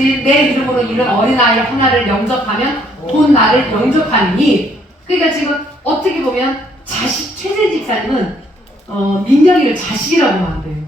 누구든지 내 이름으로 이런 어린아이 하나를 영접하면 곧 나를 영접하니 그러니까 지금 어떻게 보면 자식 최재 집사님은 어, 민경이를 자식이라고 안 돼요.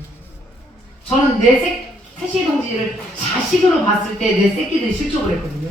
저는 내 새, 태시 동지를 자식으로 봤을 때 내 새끼들이 실족을 했거든요.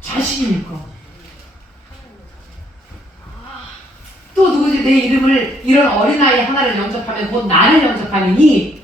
자식이니까. 또 누구지 내 이름을 이런 어린아이 하나를 영접하면 곧 나를 영접하니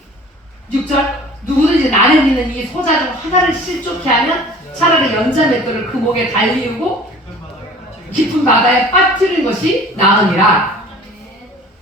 6절 누구든지 나를 믿는 이 소자 중 하나를 실족해 하면 차라리 연자 맷돌을 그 목에 달리우고 깊은 바다에 빠뜨리는 것이 나으니라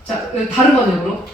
자 어, 다른 번역으로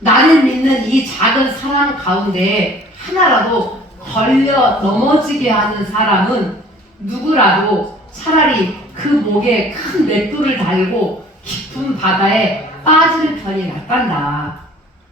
나를 믿는 이 작은 사람 가운데 하나라도 걸려 넘어지게 하는 사람은 누구라도 차라리 그 목에 큰 맷돌을 달고 깊은 바다에 빠지는 편이 낫단다.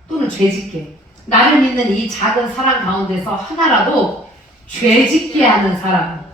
또는 죄짓게. 나를 믿는 이 작은 사람 가운데서 하나라도 죄 짓게 하는 사람.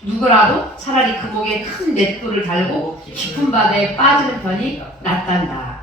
누구라도 차라리 그 목에 큰 맷돌을 달고 깊은 바다에 빠지는 편이 낫단다.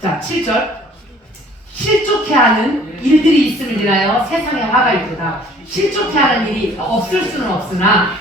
자, 7절. 실족해 하는 일들이 있음을 인하여 세상에 화가 있도다. 실족해 하는 일이 없을 수는 없으나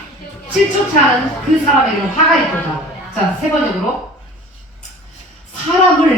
실족해 하는 그 사람에게는 화가 있도다. 자, 세 번역으로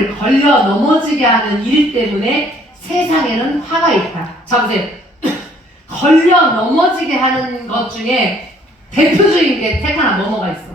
사람을 걸려 넘어지게 하는 일 때문에 세상에는 화가 있다. 자, 보세요. 걸려 넘어지게 하는 것 중에 대표적인 게 택 하나 뭐뭐가 있어.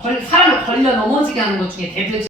걸, 사람을 걸려 넘어지게 하는 것 중에 대표적인